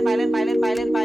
ล่นไปเล่นไปเล่นไปเล่นไป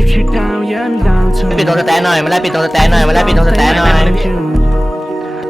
If you down, yeah, I'm down to ปิดตรงสแตนหน่อยมาไล่ปิดตรงสแตนหน่อยมาไล่ปิดตรงสแตนหน่อย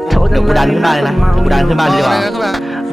เดี๋ยวกูดันขึ้นบ้านเลยนะเดี๋ยวกูดันขึ้นบ้านดีกว่า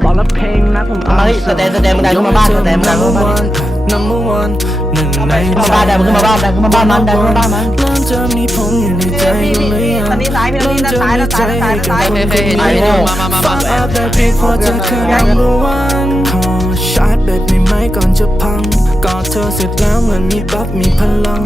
บอกแล้วเพลงนะผมเอามาที่สแตนสแตนมึงดันขึ้นมาบ้านสแตนมึงดันขึ้นมาบ้าน number one หนึ่งในขึ้นมาบ้านดันขึ้นมาบ้านดันขึ้นมาบ้านมันดันขึ้นมาบ้านมัน เริ่มจะมีผมอยู่ในใจพี่กันหรื อพี่ยังนี้ซ้ายพี่ตอนนี้ด้านซ้ายด้านซ้ายด้านซ้ายด้านซ้ายเฮ้ยเฮ้ยเฮ้ยไอ้โง่มามามาฟัมางอัพแต่พีพอเธอคือ number one ขอชาร์จแบตในไม้ก่อนจะพังกอดเธอเสร็จแล้วเหมือนมีบัฟมีพลัง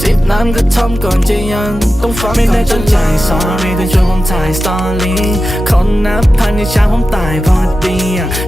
สิบน้ำก็ทำก่อนจะยังต้องฟังไม่ได้จนใจ sorry แต่ช่วยผมถ่ายสตอรี่คนนับพันในเช้าผมตายพอดี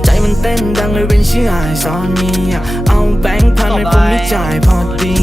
ใจมันเต้นดังเลยเป็นชื่อไอซอนมีอะเอาแบงค์พันให้ผมไม่จ่ายพอดี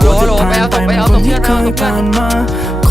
กลัวจะผ่านไปเหมือนคนที่เคยผ่านมา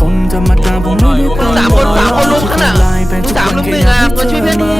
คนธรรมดาผมไม่ได้เป็นสามคนสามคนลุกข้างหน้าลายเป็นทุกสามวันลุกแค่หนึ่งอยาอะกให้มาช่วยเพื่อนดิ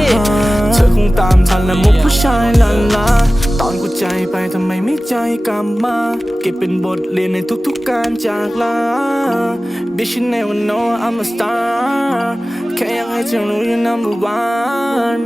เธอคงตามทันและมุกผู้ชายละลาตอนกูใจไปทำไมไม่ใจกลับมา เก็บเป็นบทเรียนในทุกๆการจากลา Bitch you never know I'm a star แค่อยากให้เธอรู้ you're number one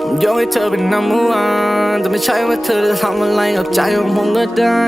ผมยกให้เธอเป็น number one แต่ไม่ใช่ว่าเธอจะทำอะไรกับใจของผมก็ได้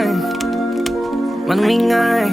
มันไม่ง่าย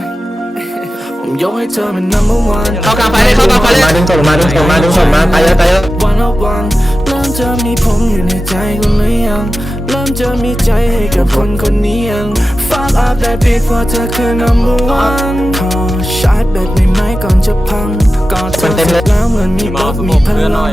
ผมยกให้เธอเป็น number one เข้ากลางไฟเลยเข้ากลางไฟเลยมาดึงศพมาดึงศพมาดึงศพมาไปเยอะไปเยอะวันละวันเริ่มจะมีผมอยู่ในใจคุณหรือยังเริ่มจะมีใจให้กับคนคนนี้ยังฝากอัพได้เพียงเพราะเธอคือ number one ขอชาร์จแบตในไม้ก่อนจะพังกอดเธอเสร็จแล้วเหมือนมีบ๊อบมีพลัง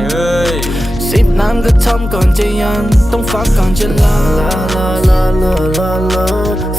สิบน้ำก็ทำก่อนจะยัง ต้องฟักก่อนจะลาลาลาลาลาลาลา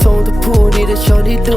ส่งแต่พูดดีแต่ชอบที่ดู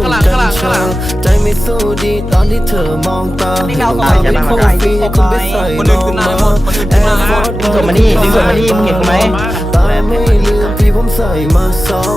ไม่สู้ดีตอนที่เธอมองตาเราสอาไม่คงฟีคุณไปใส่นอนมาแอร์ฟอร์ดดึงขึ้นหน้าดึงมานี่ดึงศพมานี่มึงเห็นไหมแต่ไม่ลืมที่ผมใส่มาสอง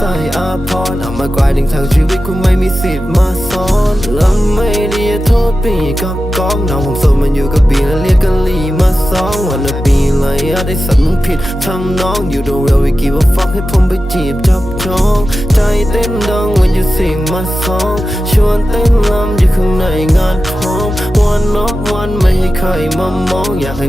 ไม่ต้องใส่อาพรเอามากลายถึงทางชีวิตคุณไม่มีสิทธิ์มาซ้อนแล้วไม่ได้โทษปีกับกองน้องผมโสดมันอยู่กับบีแล้วเรียกกันลีมาสองวันละปีเลยอะได้สัตว์มึงผิดทำน้องอยู่ดูเรียววิกีว่าฟักให้ผมไปจีบจับจองใจเต้นดัง when you sing มาสองชวนเต้นลำอยู่ข้างในงานพร้อมวันนอกวันไม่ให้ใครมามองอยากให้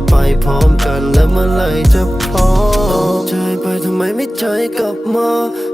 ไปพร้อมกันแล้วเมื่อไหรจะพร้อมใจไปทำไมไม่ใจกลับมา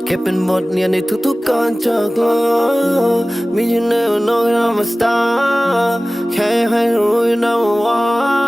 เก็บเป็นบทเรียนในทุกๆก่อนจากลามีอยู่ในวันน้องเรามาสตาร์แค่ให้รู้นะว่า